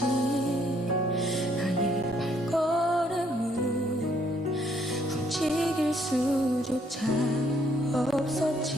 나의 발걸음은 움직일 수조차 없었지.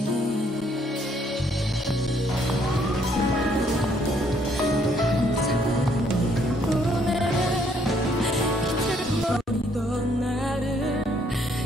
넌 나를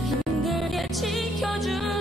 힘들게 지켜준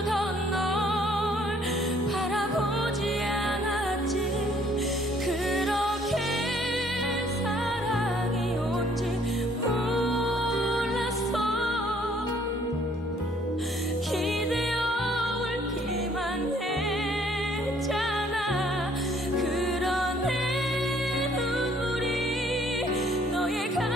time.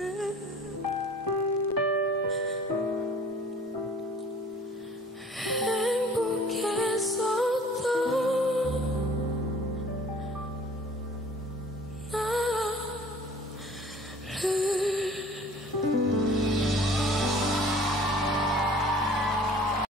Mm-hmm.